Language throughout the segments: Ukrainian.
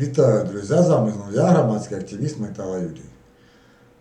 Вітаю, друзі! З вами знову я, громадський активіст Майтала Юрій.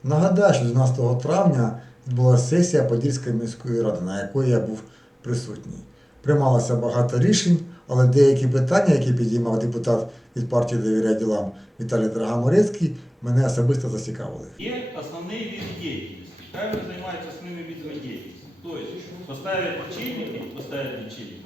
Нагадаю, що 12 травня відбулася сесія Подільської міської ради, на якої я був присутній. Приймалося багато рішень, але деякі питання, які підіймав депутат від партії довіря ділам Віталій Драгоморецький, мене особисто зацікавили. Є основний вид діяльності. Хай вони займаються основними видами діяльності. Тобто поставлять лічильники, поставлять лічильники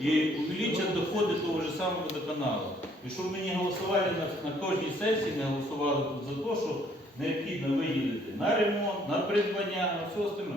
і увеличать доходи того ж самого водоканалу. І щоб ми не голосували на, на кожній сесії, не голосували тут за те, що необхідно виділити на ремонт, на придбання, на все остальне.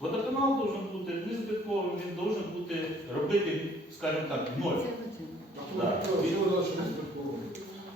Водоканал должен бути незбитковим, він должен бути робити, скажімо так, ноль.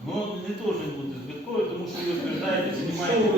Ну, не должен бути збитковий, тому що ви відповідаєте, знімаєте.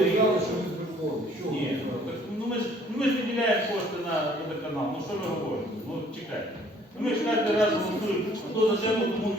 Ні, ну, так, ну ми ж ну, ми ж виділяємо кошти на водоканал. Ну що ви говорите? Ну чекайте. Ну, ми ж кожен раз голосуємо, хто за землю, тому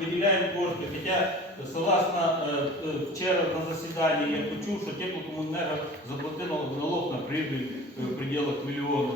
виділяємо кошти. Хоча, согласно е, е, вчора на засіданні, я почув, що теплокомуненерго заплатило налог на прибіль е, в пределах мільйона.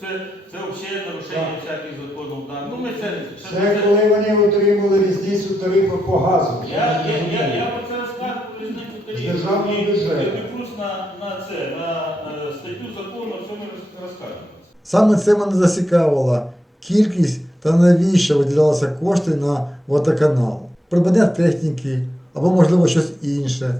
Це, це взагалі нарушення всяких законів. Да. Ну, ми це, Це коли вони отримали різницю тарифу по газу. я, я, я, я про це розказую різницю тарифів. З державного Я дивлюсь на, на це, на статтю закону, що ми роз- розкажемо. Саме це мене зацікавило кількість та навіщо виділялися кошти на водоканал. Придбання техніки або, можливо, щось інше.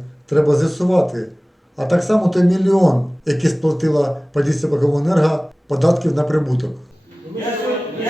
Треба з'ясувати. А так само той мільйон, який сплатила Подільська Комуненерго податків на прибуток. Я сьогодні,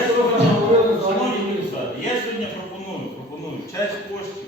пропоную, часть коштів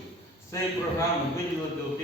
цієї програми виділити от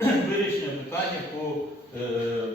е, вирішення питання по е,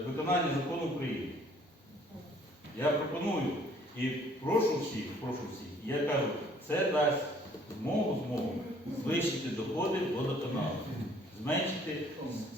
виконанню закону України. Я пропоную і прошу всіх, прошу всіх, я кажу, це дасть змогу змогу звищити доходи водоканалу, зменшити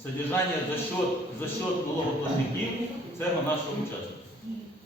содержання за счет, за счет налогоплатників цього нашого участку.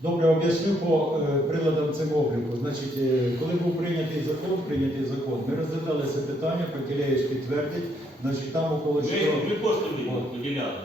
Добре, об'ясню по е, приладам цим обліку. Значить, е, коли був прийнятий закон, прийнятий закон, ми розглядали це питання, Пантелеєвич підтвердить, значить там около Ми, 4 ми кошти виділяли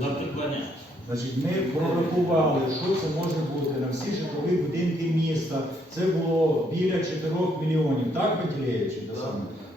на придбання. Значить, ми прорахували, що це може бути на всі житлові будинки міста. Це було біля 4 мільйонів, так, Пантелеєвич?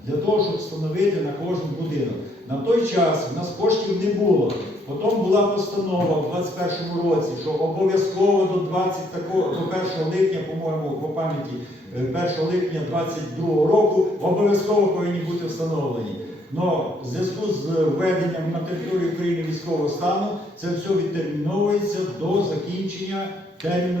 Для того, щоб встановити на кожен будинок. На той час у нас коштів не було. Потім була постанова в 21 році, що обов'язково до 20 до 1 липня, по-моєму, по пам'яті, е, 1 липня 22 року обов'язково повинні бути встановлені. Но в зв'язку з введенням на території України військового стану це все відтерміновується до закінчення терміну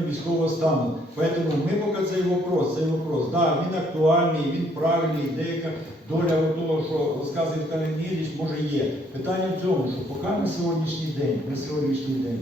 військового стану. Тому ми поки цей вопрос, цей вопрос, да, він актуальний, він правильний, деяка доля того, що розказує Віталій Леонідович, може є. Питання в цьому, що поки на сьогоднішній день, на сьогоднішній день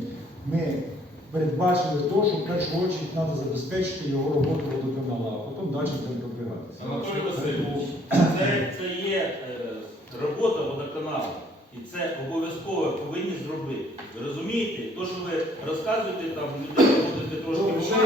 ми передбачили те, що в першу чергу треба забезпечити його роботу водоканалу, а потім далі будемо продвигатися. Анатолій Васильович, це, це є е, робота водоканалу. І це обов'язково повинні зробити. Ви розумієте? То, що ви розказуєте, там людей будете трошки Ну, ще,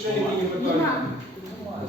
ще які питання?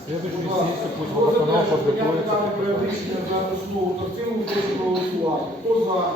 Следующую Будь ласка, пусть хто за те, водоканал щоб прийняти подготовится. даний рішення за основу та в цілому, прошу проголосувати. Хто за?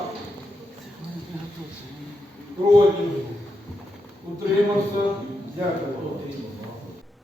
Проти? Утримався? Дякую.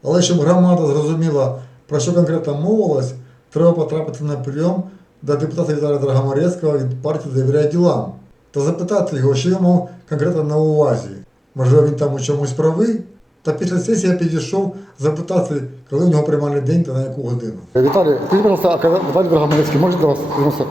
Але щоб громада зрозуміла, про що конкретно мовилось, треба потрапити на прийом до депутата Віталія Драгоморецького від партії довіряє ділам та запитати його, що я мав конкретно на увазі. Можливо, він там у чомусь правий. Та після сесії я підійшов запитати, коли у нього приймальний день та на яку годину. Виталий, скажите, пожалуйста, а когда, Виталий Драгомолецкий, может до вас вернуться?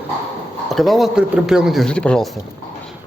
А когда у вас при, при- приемный день? Скажите, пожалуйста.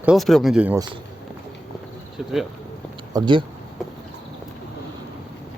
Когда у вас приемный день у вас? Четверг. А где?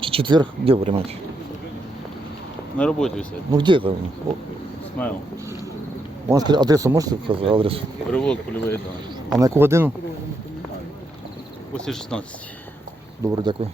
Ч- Четверг? Где вы принимаете? На работе висит. Ну где это? Смайл. У вас адресу можете сказать? Адрес? Привод полевые дані. А на яку годину? Після 16. Добре, дякую.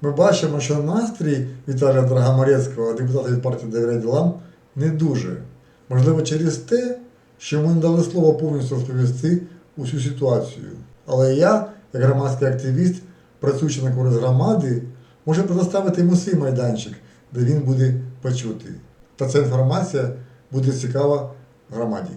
Ми бачимо, що настрій Віталія Драгоморецького, депутата від партії довіряє ділам, не дуже. Можливо, через те, що йому не дали слово повністю розповісти усю ситуацію. Але я, як громадський активіст, працюючи на користь громади, можу предоставити йому свій майданчик, де він буде почутий. Та ця інформація буде цікава громаді.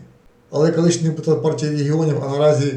Але колишній депутат партії регіонів, а наразі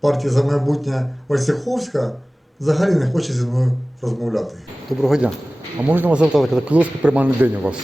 партії за майбутнє Войцеховська, взагалі не хоче зі мною розмовляти. Доброго дня. А можна вас запитати, коли приймальний день у вас?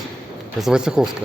З Войцеховська.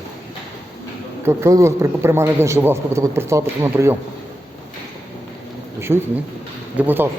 Коли ви при- приймали день, що вас представити на прийом? Ви чуєте, ні? Депутат.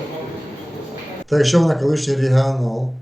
Та якщо вона колишній регіонал,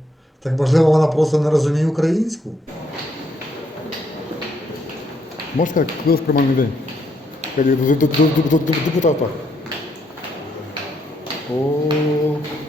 так можливо вона просто не розуміє українську? Можна коли у вас приймальний день? Депутата.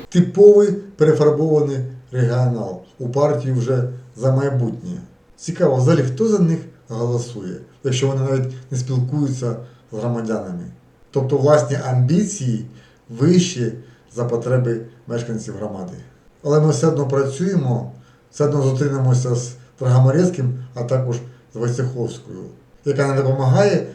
Типовий перефарбований регіонал у партії вже за майбутнє. Цікаво, взагалі, хто за них голосує, якщо вони навіть не спілкуються з громадянами. Тобто власні амбіції вищі за потреби мешканців громади. Але ми все одно працюємо, все одно зустрінемося з Драгоморецьким, а також з Войцеховською, яка не допомагає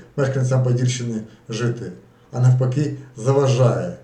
мешканцям Подільщини жити, а навпаки заважає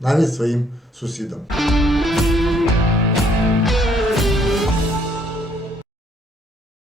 навіть своїм сусідам.